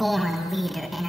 born a leader,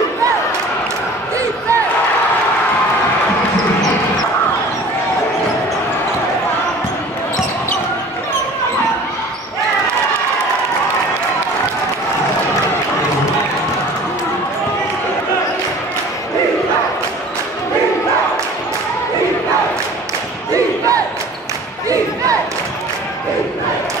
Good night.